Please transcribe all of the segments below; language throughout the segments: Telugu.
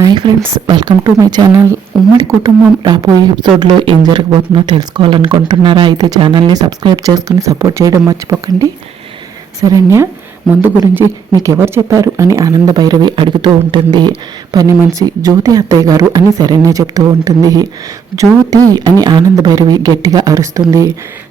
Hi friends welcome to my channel. ఉమ్మడి కుటుంబం రాబోయే ఎపిసోడ్లో ఏం జరగబోతుందో తెలుసుకోవాలనుకుంటున్నారా? అయితే ఛానల్ని సబ్స్క్రైబ్ చేసుకుని సపోర్ట్ చేయడం మర్చిపోకండి. శరణ్య ముందు గురించి మీకు ఎవరు చెప్పారు అని ఆనంద భైరవి అడుగుతూ ఉంటుంది. పని మనిషి జ్యోతి అత్తయ్య గారు అని శరణ్య చెప్తూ ఉంటుంది. జ్యోతి అని ఆనంద భైరవి గట్టిగా అరుస్తుంది.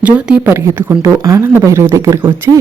జ్యోతి పరిగెత్తుకుంటూ ఆనంద భైరవి దగ్గరికి వచ్చి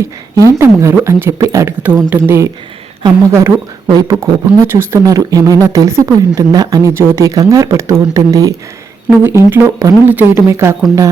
ఏంటమ్మగారు అని చెప్పి అడుగుతూ ఉంటుంది. అమ్మగారు వైపు కోపంగా చూస్తున్నారు. ఏమైనా తెలిసిపోయి ఉంటుందా అని జ్యోతి కంగారు పడుతూ ఉంటుంది. నువ్వు ఇంట్లో పనులు చేయడమే కాకుండా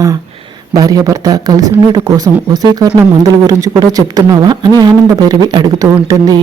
భార్యాభర్త కలిసి ఉండటం కోసం వశీకరణ మందుల గురించి కూడా చెప్తున్నావా అని ఆనంద భైరవి అడుగుతూ ఉంటుంది.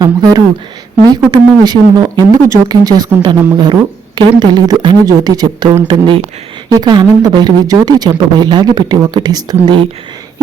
అమ్మగారు మీ కుటుంబం విషయంలో ఎందుకు జోక్యం చేసుకుంటాను అమ్మగారు? కేం తెలియదు అని జ్యోతి చెప్తూ ఉంటుంది. ఇక ఆనంద భైరవి జ్యోతి చెంపపై లాగిపెట్టి ఒకటిస్తుంది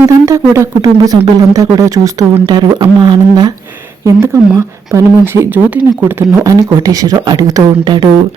ఇదంతా కూడా కుటుంబ సభ్యులంతా కూడా చూస్తూ ఉంటారు. అమ్మ ఆనంద ఎందుకమ్మా పని మనిషి జ్యోతిని కొడుతున్నావు అని కోటేశ్వరరావు అడుగుతూ ఉంటాడు.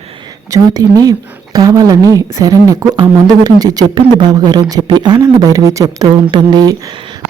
జ్యోతిని కావాలని శరణ్యకు ఆ మందు గురించి చెప్పింది బావగారు అని చెప్పి ఆనంద భైరవి చెప్తూ ఉంటుంది.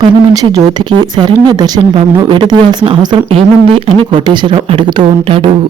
పని మనిషి జ్యోతికి శరణ్య దర్శన్ బాబును విడదీయాల్సిన అవసరం ఏముంది అని కోటేశ్వరరావు అడుగుతూ ఉంటాడు.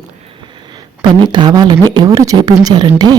పని కావాలని ఎవరు చేపించారంటే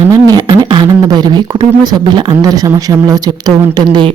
అనన్య అని ఆనంద భైరవి కుటుంబ సభ్యుల అందరి సమక్షంలో చెప్తూ ఉంటుంది.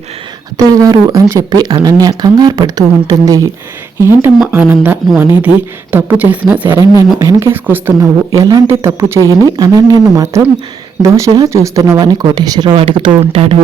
అత్తయ్య గారు అని చెప్పి అనన్య కంగారు పడుతూ ఉంటుంది. ఏంటమ్మా ఆనంద నువ్వు అనేది తప్పు చేసిన శరణ్యను వెనకేసుకొస్తున్నావు. ఎలాంటి తప్పు చేయని అనన్యను మాత్రం దోషిగా చూస్తున్నావు అని కోటేశ్వరరావు అడుగుతూ ఉంటాడు.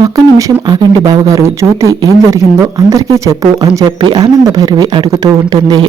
ఒక్క నిమిషం ఆగండి బావగారు. జ్యోతి ఏం జరిగిందో అందరికీ చెప్పు అని చెప్పి ఆనంద భైరవి అడుగుతూ ఉంటుంది.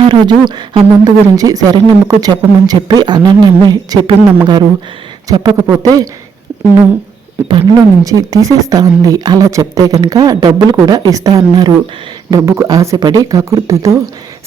ఆ రోజు ఆ మందు గురించి శరణ్యమ్మకు చెప్పమని చెప్పి అనన్యమ్మే చెప్పింది అమ్మగారు. చెప్పకపోతే నువ్వు పనిలో నుంచి తీసేస్తా ఉంది అలా చెప్తే కనుక డబ్బులు కూడా ఇస్తా అన్నారు. డబ్బుకు ఆశపడి కకృతితో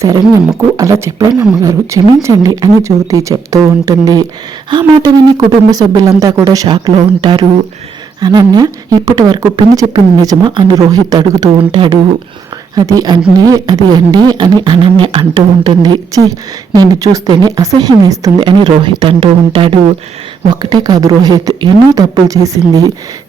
శరణ్యమ్మకు అలా చెప్పాను అమ్మగారు క్షమించండి అని జ్యోతి చెప్తూ ఉంటుంది. ఆ మాట విని కుటుంబ సభ్యులంతా కూడా షాక్లో ఉంటారు. అనన్య ఇప్పటి వరకు పిన్ని చెప్పింది నిజమా అని రోహిత్ అడుగుతూ ఉంటాడు. అది అండి అది అండి అని అనన్య అంటూ ఉంటుంది. చి నేను చూస్తేనే అసహ్యం వేస్తుంది అని రోహిత్ అంటూ ఉంటాడు. ఒక్కటే కాదు రోహిత్ ఎన్నో తప్పులు చేసింది.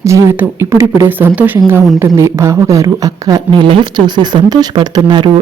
జీవితం ఇప్పుడిప్పుడే సంతోషంగా ఉంటుంది. బావగారు అక్క నీ లైఫ్ చూసి సంతోషపడుతున్నారు.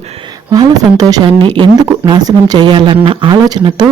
వాళ్ళ సంతోషాన్ని ఎందుకు నాశనం చేయాలన్న ఆలోచనతో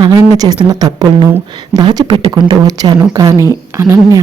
అనన్య చేసిన తప్పులను దాచిపెట్టుకుంటూ వచ్చాను. కానీ అనన్య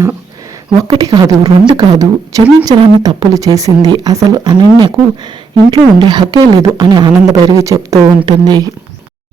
ఒక్కటి కాదు రెండు కాదు చెల్లించరాని తప్పులు చేసింది. అసలు అనన్యకు ఇంట్లో ఉండే హక్కే లేదు అని ఆనంద భైరవి చెప్తూ ఉంటుంది.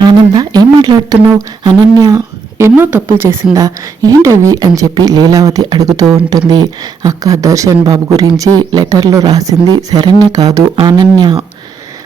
ఆనంద ఏం మాట్లాడుతున్నావు? అనన్య ఎన్నో తప్పులు చేసిందా? ఏంటవి అని చెప్పి లీలావతి అడుగుతూ ఉంటుంది. అక్క దర్శన్ బాబు గురించి లెటర్లో రాసింది శరణ్య కాదు అనన్య.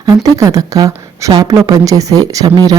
అంతేకాదక్క షాప్లో పనిచేసే షమీర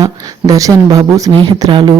దర్శన్ బాబు స్నేహితురాలు.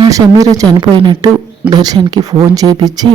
ఆ షమీర చనిపోయినట్టు దర్శన్కి ఫోన్ చేపించి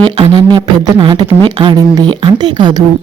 ఈ అనన్య పెద్ద నాటకమే ఆడింది. అంతేకాదు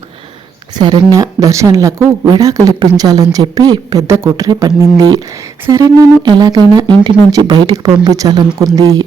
శరణ్య దర్శన్లకు విడాకులు ఇప్పించాలని చెప్పి పెద్ద కుట్రే పన్నింది. శరణ్యను ఎలాగైనా ఇంటి నుంచి బయటికి పంపించాలనుకుంది.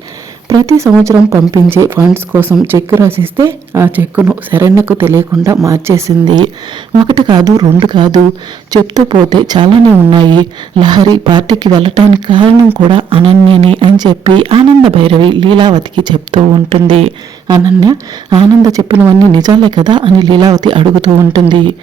ప్రతి సంవత్సరం పంపించే ఫండ్స్ కోసం చెక్కు రాసిస్తే ఆ చెక్కును శరణ్యకు తెలియకుండా మార్చేసింది. ఒకటి కాదు రెండు కాదు. చెప్తూ పోతే చాలానే ఉన్నాయి. లహరి పార్టీకి వెళ్ళటానికి కారణం కూడా అనన్యనే అని చెప్పి ఆనంద భైరవి లీలావతికి చెప్తూ ఉంటుంది. అనన్య ఆనంద చెప్పినవన్నీ నిజాలే కదా? అని లీలావతి అడుగుతూ ఉంటుంది.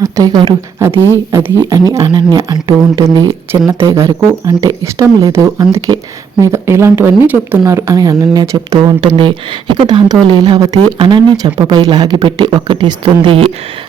అత్తయ్య గారు అది అది అని అనన్య అంటూ ఉంటుంది. చిన్నత్తయ్య గారికి అంటే ఇష్టం లేదు. అందుకే మీద ఇలాంటివన్నీ చెప్తున్నారు అని అనన్య చెప్తూ ఉంటుంది. ఇక దాంతో లీలావతి అనన్య చెప్పపై లాగిపెట్టి ఒక్కటిస్తుంది.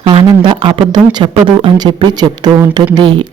ఆనంద అబద్ధం చెప్పదు అని చెప్పి చెప్తూ ఉంటుంది.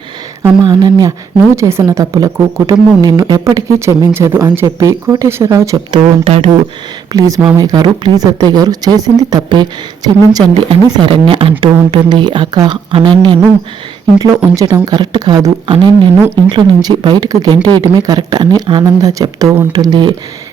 అమ్మ అనన్య నువ్వు చేసిన తప్పులకు కుటుంబం నిన్ను ఎప్పటికీ క్షమించదు అని చెప్పి కోటేశ్వరరావు చెప్తూ ఉంటాడు. ప్లీజ్ మామయ్య గారు ప్లీజ్ అత్తయ్య గారు చేసింది తప్పే. క్షమించండి అని శరణ్య అంటూ ఉంటుంది. అక్క అనన్యను ఇంట్లో ఉంచడం కరెక్ట్ కాదు. అనన్యను ఇంట్లో నుంచి బయటకు గెంటేయటమే కరెక్ట్ అని ఆనంద చెప్తూ ఉంటుంది.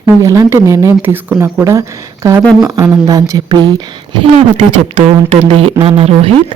నువ్వు ఎలాంటి నిర్ణయం తీసుకున్నా కూడా కాదన్న ఆనంద అని చెప్పి లీలావతి చెప్తూ ఉంటుంది. నాన్న రోహిత్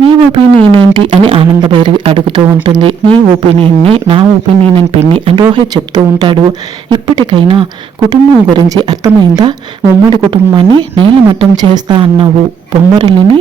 నీ ఒపీనియన్ ఏంటి అని ఆనంద భైరవి అడుగుతూ ఉంటుంది. నీ ఒపీనియన్ని నా ఒపీనియన్ అని పిన్ని అని రోహిత్ చెప్తూ ఉంటాడు. ఇప్పటికైనా కుటుంబం గురించి అర్థమైందా? ఉమ్మడి కుటుంబాన్ని నేలమట్టం చేస్తా అన్నావు. బొమ్మరిల్లిని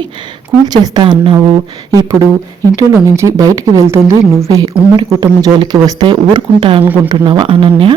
కూల్చేస్తా అన్నావు. ఇప్పుడు ఇంట్లో నుంచి బయటికి వెళ్తుంది నువ్వే. ఉమ్మడి కుటుంబం జోలికి వస్తే ఊరుకుంటా అనుకుంటున్నావా అనన్య?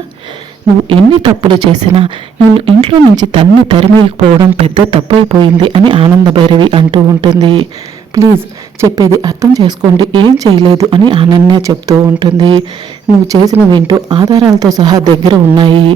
నువ్వు ఎన్ని తప్పులు చేసినా నేను ఇంట్లో నుంచి తన్ని తరిమేయకపోవడం పెద్ద తప్పైపోయింది అని ఆనంద భైరవి అంటూ ఉంటుంది. ప్లీజ్ చెప్పేది అర్థం చేసుకోండి ఏం చేయలేదు అని అనన్య చెప్తూ ఉంటుంది. నువ్వు చేసిన వింటూ ఆధారాలతో సహా దగ్గర ఉన్నాయి.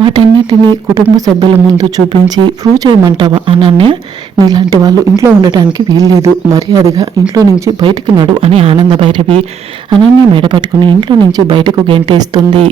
వాటన్నిటినీ కుటుంబ సభ్యుల ముందు చూపించి ప్రూవ్ చేయమంటావా అనన్య? నీలాంటి వాళ్ళు ఇంట్లో ఉండటానికి వీల్లేదు. మర్యాదగా ఇంట్లో నుంచి బయటకు నడు అని ఆనంద భైరవి అనన్య మెడ పట్టుకుని ఇంట్లో నుంచి బయటకు గెంటేస్తుంది.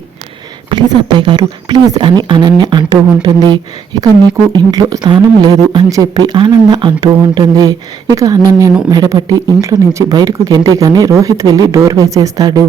ప్లీజ్ అత్తయ్య గారు ప్లీజ్ అని అనన్య అంటూ ఉంటుంది. ఇక నీకు ఇంట్లో స్థానం లేదు అని చెప్పి ఆనంద అంటూ ఉంటుంది. ఇక అనన్యను మెడపట్టి ఇంట్లో నుంచి బయటకు గెంటేగానే రోహిత్ వెళ్ళి డోర్ వేసేస్తాడు.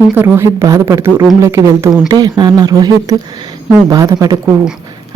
ఇంకా రోహిత్ బాధపడుతూ రూమ్లోకి వెళ్తూ ఉంటే నాన్న రోహిత్ నువ్వు బాధపడకు.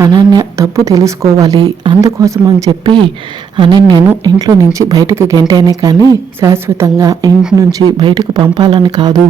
అనన్య తప్పు తెలుసుకోవాలి. అందుకోసం అని చెప్పి అనన్యను ఇంట్లో నుంచి బయటకు గెంటేనే కానీ శాశ్వతంగా ఇంటి నుంచి బయటకు పంపాలని కాదు.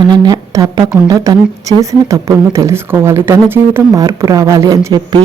అనన్య తప్పకుండా తను చేసిన తప్పులను తెలుసుకోవాలి తన జీవితం మార్పు రావాలి అని చెప్పి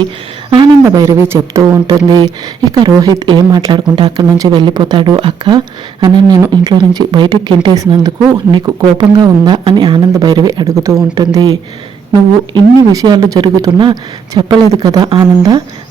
ఆనంద భైరవి చెప్తూ ఉంటుంది. ఇక రోహిత్ ఏం మాట్లాడుకుంటే అక్కడి నుంచి వెళ్ళిపోతాడు. అక్క అనన్యను ఇంట్లో నుంచి బయటికి గెంటేసినందుకు నీకు కోపంగా ఉందా అని ఆనంద భైరవి అడుగుతూ ఉంటుంది. నువ్వు ఇన్ని విషయాలు జరుగుతున్నా చెప్పలేదు కదా ఆనంద?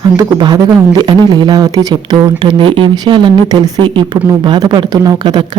అందుకు బాధగా ఉంది అని లీలావతి చెప్తూ ఉంటుంది. ఈ విషయాలన్నీ తెలిసి ఇప్పుడు నువ్వు బాధపడుతున్నావు కదక్క?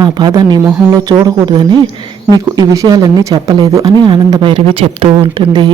ఆ బాధ నీ మొహంలో చూడకూడదని నీకు ఈ విషయాలన్నీ చెప్పలేదు అని ఆనంద భైరవి చెప్తూ ఉంటుంది.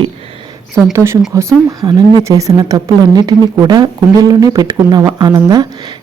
సంతోషం కోసం అనన్య చేసిన తప్పులన్నిటినీ కూడా గుండెల్లోనే పెట్టుకున్నావా ఆనంద?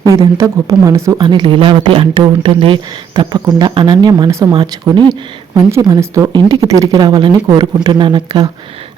నీదెంత గొప్ప మనసు అని లీలావతి అంటూ ఉంటుంది. తప్పకుండా అనన్య మనసు మార్చుకొని మంచి మనసుతో ఇంటికి తిరిగి రావాలని కోరుకుంటున్నానక్క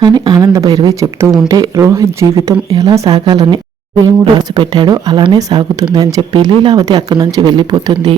అని ఆనంద భైరవి చెప్తూ ఉంటే రోహిత్ జీవితం ఎలా సాగాలని దేవుడు రాసి పెట్టాడో అలానే సాగుతుంది అని చెప్పి లీలావతి అక్కడి నుంచి వెళ్ళిపోతుంది.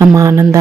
అమ్మ ఆనంద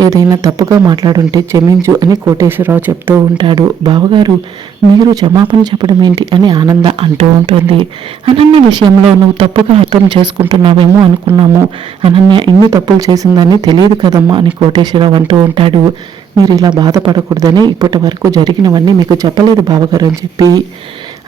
ఏదైనా తప్పుగా మాట్లాడుంటే క్షమించు అని కోటేశ్వరరావు చెప్తూ ఉంటాడు. బావగారు మీరు క్షమాపణ చెప్పడం ఏంటి అని ఆనంద అంటూ ఉంటుంది. అనన్య విషయంలో నువ్వు తప్పుగా అర్థం చేసుకుంటున్నావేమో అనుకున్నాము. అనన్య ఇన్ని తప్పులు చేసిందని తెలియదు కదమ్మా అని కోటేశ్వరరావు అంటూ ఉంటాడు. మీరు ఇలా బాధపడకూడదని ఇప్పటి వరకు జరిగినవన్నీ మీకు చెప్పలేదు బావగారు అని చెప్పి.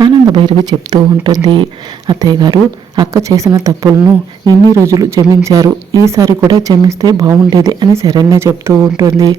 ఆనంద భైరవి చెప్తూ ఉంటుంది. అత్తయ్య గారు అక్క చేసిన తప్పులను ఇన్ని రోజులు క్షమించారు. ఈసారి కూడా క్షమిస్తే బాగుండేది అని శరణ్య చెప్తూ ఉంటుంది.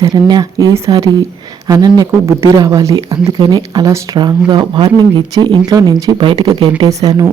శరణ్య ఈసారి అనన్యకు బుద్ధి రావాలి. అందుకని అలా స్ట్రాంగ్గా వార్నింగ్ ఇచ్చి ఇంట్లో నుంచి బయటకు గెంటేశాను.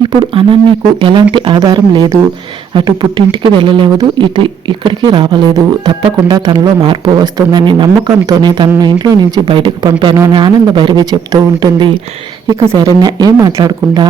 ఇప్పుడు అనన్యకు ఎలాంటి ఆధారం లేదు. అటు పుట్టింటికి వెళ్ళలేవదు ఇటు ఇక్కడికి రావలేదు. తప్పకుండా తనలో మార్పు వస్తుందని నమ్మకంతోనే తనను ఇంట్లో నుంచి బయటకు పంపాను అని ఆనంద భైరవి చెప్తూ ఉంటుంది. ఇక శరణ్య ఏం మాట్లాడకుండా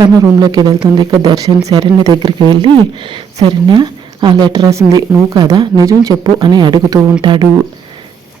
తన రూమ్లోకి వెళ్తుంది. ఇక దర్శన్ శరణ్య దగ్గరికి వెళ్ళి శరణ్య ఆ లెటర్ రాసింది నువ్వు కాదా? నిజం చెప్పు అని అడుగుతూ ఉంటాడు.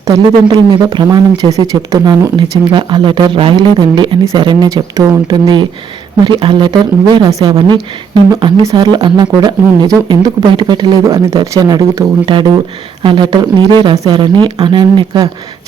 తల్లిదండ్రుల మీద ప్రమాణం చేసి చెప్తున్నాను. నిజంగా ఆ లెటర్ రాయలేదండి అని శరణ్య చెప్తూ ఉంటుంది. మరి ఆ లెటర్ నువ్వే రాసావని నిన్ను అన్నిసార్లు అన్నా కూడా నువ్వు నిజం ఎందుకు బయట పెట్టలేదు అని దర్శన్ అడుగుతూ ఉంటాడు. ఆ లెటర్ మీరే రాశారని అనన్యక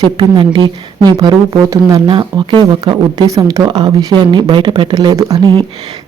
చెప్పిందండి. మీ బరువు పోతుందన్న ఒకే ఒక ఉద్దేశంతో ఆ విషయాన్ని బయట పెట్టలేదు అని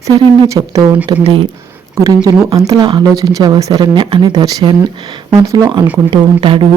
శరణ్య చెప్తూ ఉంటుంది. గురించి నువ్వు అంతలా ఆలోచించావా సరేనే అని దర్శన్ మనసులో అనుకుంటూ ఉంటాడు.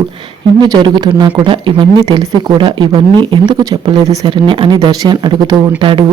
ఇన్ని జరుగుతున్నా కూడా ఇవన్నీ తెలిసి కూడా ఇవన్నీ ఎందుకు చెప్పలేదు సరేనే అని దర్శన్ అడుగుతూ ఉంటాడు.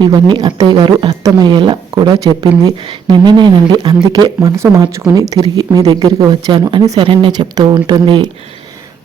ఇవన్నీ అత్తయ్య గారు అర్థమయ్యేలా కూడా చెప్పింది. నిన్ననేనండి అందుకే మనసు మార్చుకుని తిరిగి మీ దగ్గరికి వచ్చాను అని సరేనే చెప్తూ ఉంటుంది.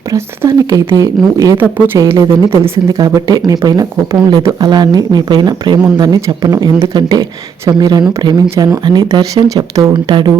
ప్రస్తుతానికైతే నువ్వు ఏ తప్పు చేయలేదని తెలిసింది కాబట్టి నీపైన కోపం లేదు. అలా అని నీపైన ప్రేమ ఉందని చెప్పను. ఎందుకంటే షమీరను ప్రేమించాను అని దర్శన్ చెప్తూ ఉంటాడు.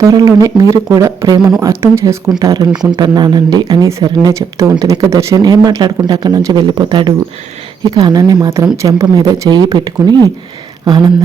త్వరలోనే మీరు కూడా ప్రేమను అర్థం చేసుకుంటారనుకుంటున్నానండి అని శరణ్య చెప్తూ ఉంటుంది. ఇక దర్శన్ ఏం మాట్లాడుకుంటే అక్కడి నుంచి వెళ్ళిపోతాడు. ఇక అనన్య మాత్రం చెంప మీద చేయి పెట్టుకుని ఆనంద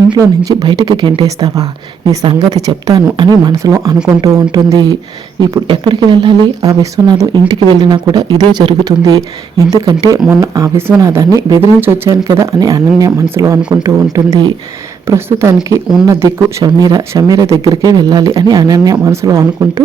ఇంట్లో నుంచి బయటికి గెంటేస్తావా? నీ సంగతి చెప్తాను అని మనసులో అనుకుంటూ ఉంటుంది. ఇప్పుడు ఎక్కడికి వెళ్ళాలి? ఆ విశ్వనాథం ఇంటికి వెళ్ళినా కూడా ఇదే జరుగుతుంది. ఎందుకంటే మొన్న ఆ విశ్వనాథాన్ని బెదిరించి వచ్చాను కదా అని అనన్య మనసులో అనుకుంటూ ఉంటుంది. ప్రస్తుతానికి ఉన్న దిక్కు షమీర షమీర దగ్గరికే వెళ్ళాలి అని అనన్య మనసులో అనుకుంటూ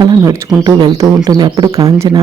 అలా నడుచుకుంటూ వెళ్తూ ఉంటుంది. అప్పుడు కాంచన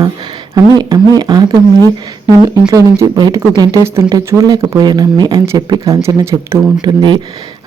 అమ్మి అమ్మి ఆగమ్మి నేను ఇంట్లో నుంచి బయటకు గెంటేస్తుంటే చూడలేకపోయానమ్మి అని చెప్పి కాంచన చెప్తూ ఉంటుంది.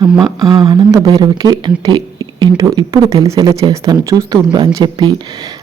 అమ్మ ఆ ఆనంద భైరవికి అంటే ఏంటో ఇప్పుడు తెలిసేలా చేస్తాను చూస్తూ ఉండు అని చెప్పి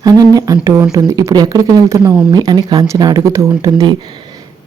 అనన్య అంటూ ఉంటుంది. ఇప్పుడు ఎక్కడికి వెళ్తున్నావు మమ్మీ అని కాంచన అడుగుతూ ఉంటుంది.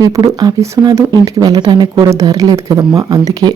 ఇప్పుడు ఆ విశ్వనాథం ఇంటికి వెళ్ళటానికి కూడా దారి లేదు కదమ్మా. అందుకే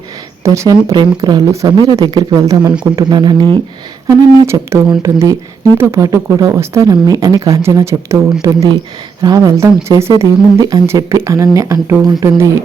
దర్శన్ ప్రేమికురాలు సమీర దగ్గరికి వెళ్దాం అనుకుంటున్నానని అనన్య చెప్తూ ఉంటుంది. నీతో పాటు కూడా వస్తానమ్మి అని కాంచన చెప్తూ ఉంటుంది. రా వెళ్దాం. చేసేది ఏముంది అని చెప్పి అనన్య అంటూ ఉంటుంది.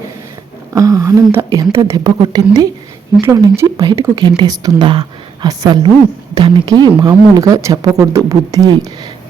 ఆ ఆనంద ఎంత దెబ్బ కొట్టింది? ఇంట్లో నుంచి బయటకు గెంటేస్తుందా? అస్సలు దానికి మామూలుగా చెప్పకూడదు బుద్ధి.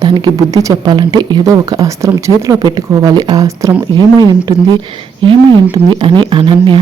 దానికి బుద్ధి చెప్పాలంటే ఏదో ఒక అస్త్రం చేతిలో పెట్టుకోవాలి. ఆ అస్త్రం ఏమై ఉంటుంది? ఏమై ఉంటుంది అని అనన్య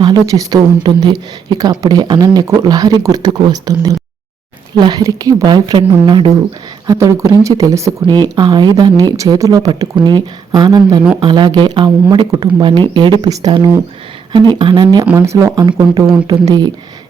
ఆలోచిస్తూ ఉంటుంది. ఇక అప్పుడే అనన్యకు లహరి గుర్తుకు వస్తుంది. లహరికి బాయ్ ఫ్రెండ్ ఉన్నాడు. అతడి గురించి తెలుసుకుని ఆ ఆయుధాన్ని చేతిలో పట్టుకుని ఆనందను అలాగే ఆ ఉమ్మడి కుటుంబాన్ని ఏడిపిస్తాను. అని అనన్య మనసులో అనుకుంటూ ఉంటుంది.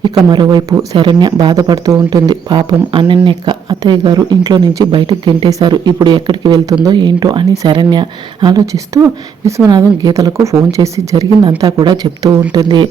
ఇక మరోవైపు శరణ్య బాధపడుతూ ఉంటుంది. పాపం అనన్యక్క అత్తయ్య గారు ఇంట్లో నుంచి బయటకు గెంటేశారు. ఇప్పుడు ఎక్కడికి వెళ్తుందో ఏంటో అని శరణ్య ఆలోచిస్తూ విశ్వనాథం గీతలకు ఫోన్ చేసి జరిగిందంతా కూడా చెప్తూ ఉంటుంది.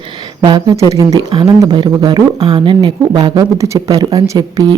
బాగా జరిగింది. ఆనంద భైరవ గారు ఆ అనన్యకు బాగా బుద్ధి చెప్పారు అని చెప్పి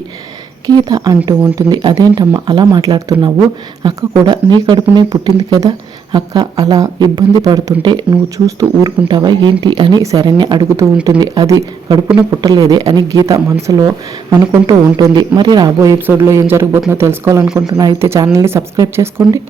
గీత అంటూ ఉంటుంది. అదేంటమ్మా అలా మాట్లాడుతున్నావు? అక్క కూడా నీ కడుపునే పుట్టింది కదా? అక్క అలా ఇబ్బంది పడుతుంటే నువ్వు చూస్తూ ఊరుకుంటావా ఏంటి అని శరణ్య అడుగుతూ ఉంటుంది. అది కడుపున పుట్టలేదే అని గీత మనసులో అనుకుంటూ ఉంటుంది. మరి రాబోయే ఎపిసోడ్లో ఏం జరగబోతుందో తెలుసుకోవాలనుకుంటున్నా. అయితే ఛానల్ని సబ్స్క్రైబ్ చేసుకోండి.